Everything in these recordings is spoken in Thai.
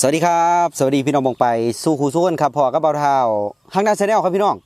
สวัสดีครับ สวัสดีพี่น้องบองไปสู้คูสู้กันครับพอกับเบาเท้าห้างหน้าชาแนลครับพี่น้อง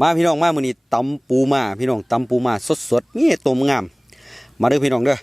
มาพี่น้องมามือนี้ตำปูมาพี่น้องตำปูมาสดๆนี่ตัวงาม มาด้อพี่น้องเด้อ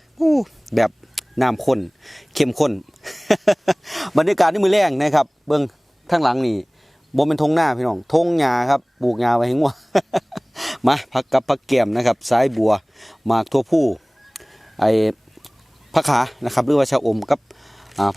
แบบน้ำข้นเข้มข้นบรรยากาศนี่มือแรงนะครับ เบิ่งข้างหลังนี่บ่เป็นทงหน้าพี่น้องทงหญ้าครับปลูกหญ้าไว้ให้งัวมาพักกับพักแก้มนะครับสายบัวหมากทั่วผู้ไอ้ผักขานะครับหรือว่าชะอมกับ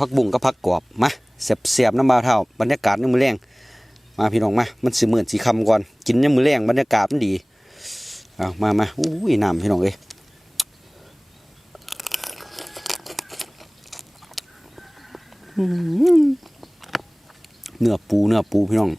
พักบุ้งกับพักกรอบมาเสียบเสียบน้ำบาเท่าบรรยากาศนี่มือแรงมาพี่น้องมา มันสิเหมือนสีคำก่อน กินนี่มือแรงบรรยากาศมันดีเอามามาอุ้ยน้ำพี่น้องเอ้ยเนื้อปูเนื้อปูพี่น้อง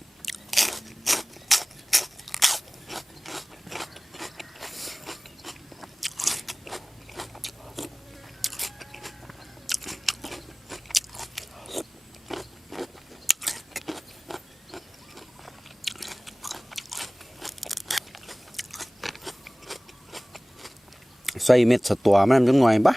ใส่เม็ดสตัวมันจังหน่อยปะ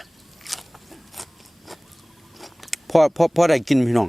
พอพอพอได้กินพี่น้อง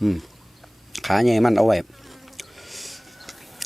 อืมขาใหญ่มันเอาไว้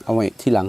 เอาไว้ที่หลัง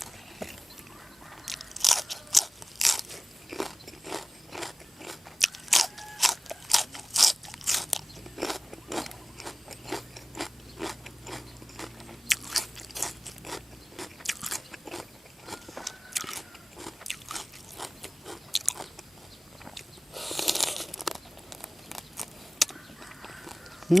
อื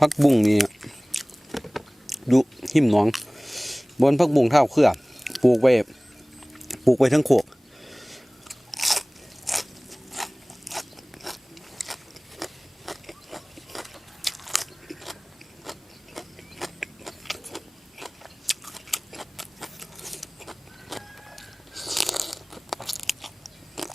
พักบุ้งนี่ยุหิมหนองบนพักบุ้งเท่าเครือปลูกไว้ปลูกไว้ทั้งโขก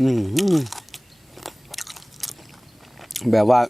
อืม แบบว่า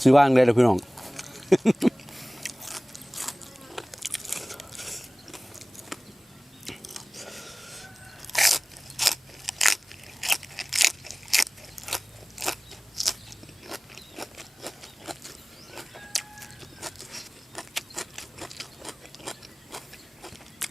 ซื้อว่างเลยเลยพี่น้อง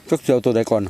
จักเจียวตัวใดก่อน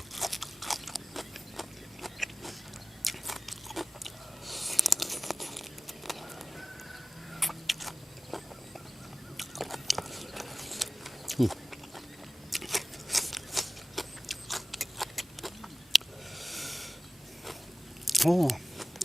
โอ้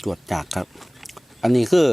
ตรวจจากครับ อันนี้คือ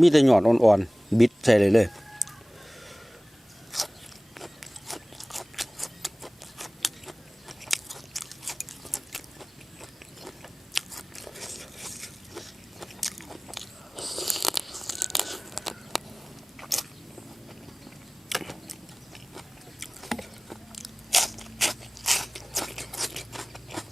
มีแต่หยอดอ่อนๆบิดใส่เลยเลย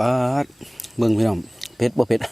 ปาดเบิ่งพี่น้องเพชรบ่เพชร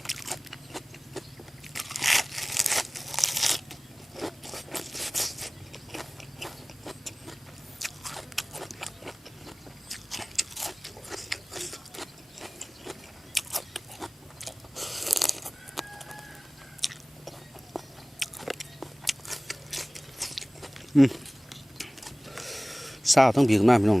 ศร้าทั้งผีขึ้นมาพี่น้อง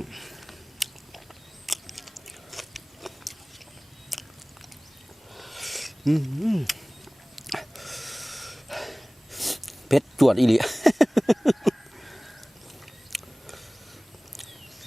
เพชรจวดอีหลี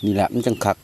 นี่แหละมันจังคัก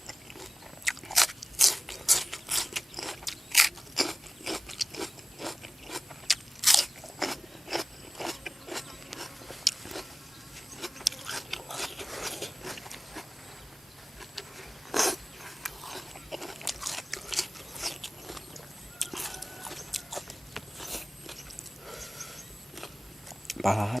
ปาด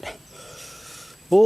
โอ้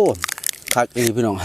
คักอีพี่น้อง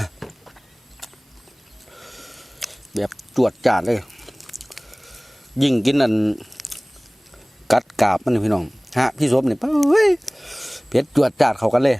แบบจวดจาดเลย ยิ่งกินนั่นกัดกาบมันพี่น้องฮะพี่สมเนี่ยเฮ้ยเผ็ดจวดจาดเขากันเลย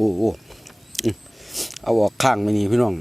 โอ้โหอืมเอาออกข้างไม่นี่พี่น้อง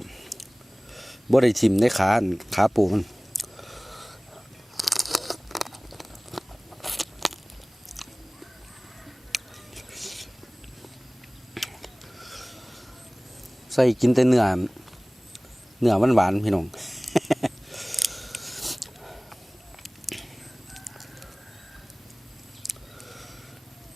บ่ได้ชิมได้ขาขาปูมันใส่กินแต่เนื้อเนื้อหวานๆพี่น้อง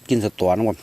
ดกินสตอนะครับ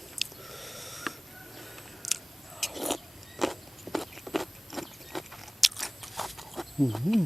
อืม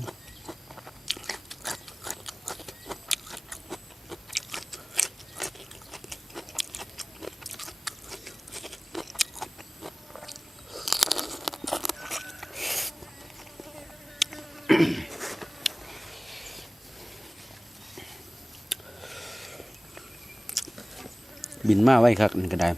บินมาไว้ครับนี่ก็ได้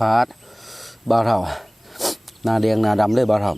พาดบ่าเทานาแดงนาดำเลยบาเทา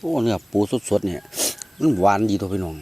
โอ้เนื้อปูสดๆเนี่ยมันหวานดีตัวพี่น้อง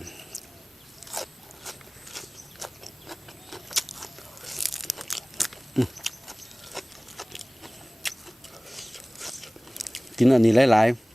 กินอันนี้หลายๆ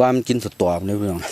ว่ามันกินสตอมเลยพี่น้อง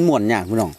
มันม่วนยากพี่น้อง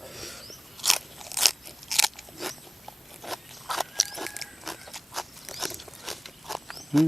หือ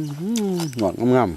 หนวดงาม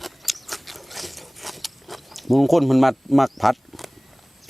ๆบางคนมันมามักพัด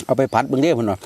เอาไปพัดเบื้องเด้เพิ่นว่า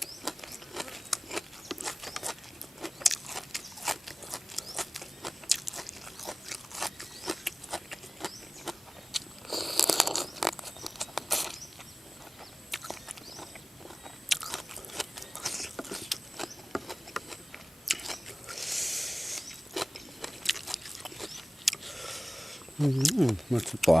อืม มันสุดตัว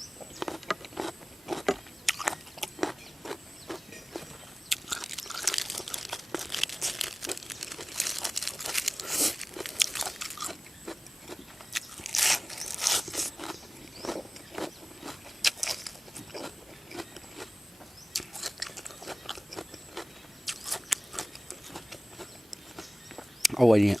เอาไว้นี่ย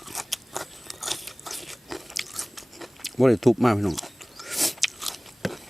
ว่าเลยทุบมากพี่น้อง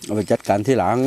เอาไปจัดการที่หลัง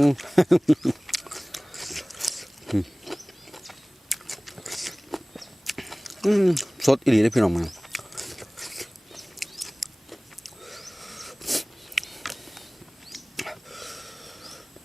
สดอีหลีเลยพี่น้องมัน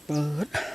เปิด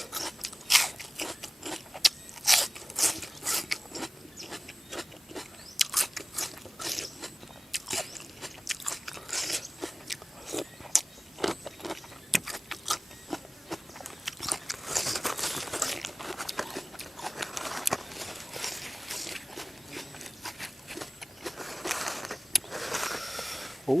โอ้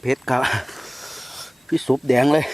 เผ็ดครับพี่ซุปแดงเลย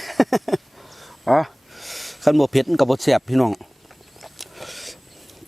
อะขันบ่เผ็ดกับบดแสบพี่น้อง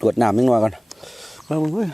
ตรวจน้ำนิดหน่อยก่อนเอาเว้ย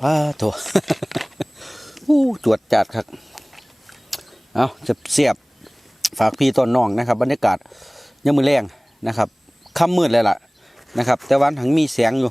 พาโถอู้ตรวจจัดครับ เอาจะเสียบ ฝากพี่ต้นน้องนะครับ บรรยากาศยังมือแรงนะครับค่ำมืดเลยล่ะนะครับ แต่วันถังมีเสียงอยู่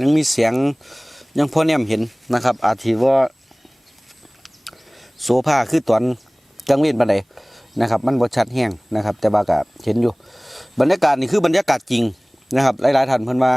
ยังมีเสียงยังพอแนมเห็นนะครับ อาจถือว่าโซฟาคือตอนกลางเว้นบันไดนะครับ มันบ่ชัดแห้งนะครับ แต่ว่ากะเห็นอยู่ บรรยากาศนี่คือบรรยากาศจริงนะครับ หลายๆท่านเพิ่นว่า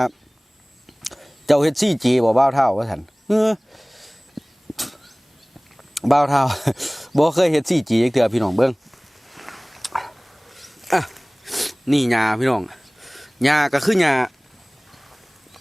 เจ้าเฮ็ดซี่จีบ่บ้าเท่าว่าท่านเออ บ้าวเท่าบ่เคยเฮ็ดซี่จีจักเทื่อพี่น้องเบิ่งอะนี่หญ้าพี่น้องหญ้าก็คือหญ้า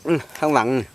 อืข้างหลังนี่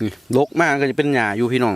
นี่รกมากก็จะเป็นหญ้าอยู่พี่น้อง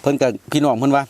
เพิ่นกับพี่น้องเพิ่นว่า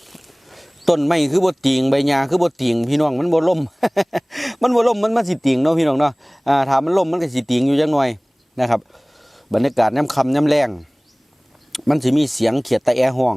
ต้นไม้คือบ่ติงใบหญ้าคือบ่ติงพี่น้องมันบ่ล่ม มันบ่ล่มมันมันสิติงเนาะพี่น้องเนาะอ่าถ้ามันล่มมันก็สิติงอยู่จังหน่อยนะครับ บรรยากาศน้ำคำน้ำแรงมันสิมีเสียงเขียดตะแอห้อง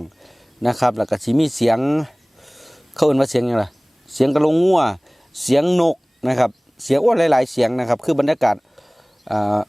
นะครับแล้วก็สิมีเสียงเขาเอ่นว่าเสียงยังไงเสียงกระลงงัวเสียงนกนะครับ เสียงอ้วนหลาย ๆ เสียงนะครับ คือบรรยากาศอ่า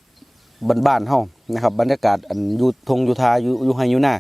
บ้านๆเฮานะครับ บรรยากาศอันยูทงยูทาอยู่อยู่ไฮอยู่หน้า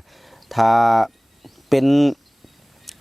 ถ้าเป็น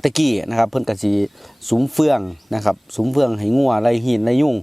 ตะกี้นะครับ เพิ่นก็สิสุมเฟืองนะครับสุมเฟืองให้งัวไรหินไรยุ่ง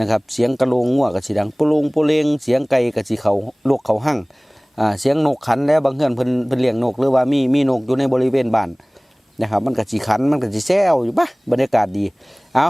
นะครับ เสียงกระโลงงัวก็สิดังโปโลงโปเลงเสียงไก่ก็สิเขาลกเขาหั่ง เสียงนกขันแล้วบางเฮือนเพิ่นเพิ่นเลี้ยงนกหรือว่ามีมีนกอยู่ในบริเวณบ้านนะครับ มันก็สิขันมันก็สิแซวอยู่ปะบรรยากาศดีเอา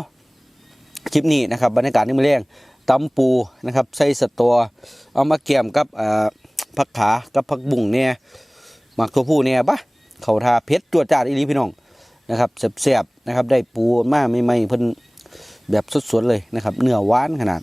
คลิปนี้นะครับบรรยากาศนี่มื้อแรงตำปูนะครับใส่สตอเอามาเกี่ยมกับผักขากับผักบุ้งเนี่ยหมักตัวผู้เนี่ยปะเขาทาเพชรจวดจ้าดอีลีพี่น้องนะครับแซ่บๆนะครับ ได้ปูมาใหม่ๆเพิ่นแบบสดๆเลยนะครับ เนื้อหวานขนาด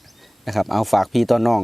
นะครับ เอาฝากพี่ต้อน้อง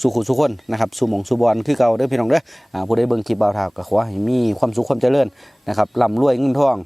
สุขุสุขคนนะครับสุหมองสุบอลคือเก่าเด้อพี่น้องเด้ออ่าผู้ใดเบิ่งคลิปบ่าเท้าก็ขอให้มีความสุขความเจริญนะครับร่ำรวยเงินทอง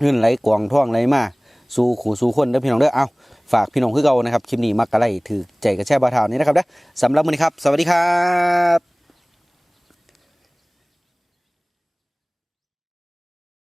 เงินไหลกองทองไหลมาสู่ขู่สู่คนเด้อพี่น้องเด้อเอาฝากพี่น้องคือเก่านะครับคลิปนี้มักกะไลถือใจกระแช่บ่าเท้านี้นะครับเด้อสำหรับมื้อนี้ครับ สวัสดีครับ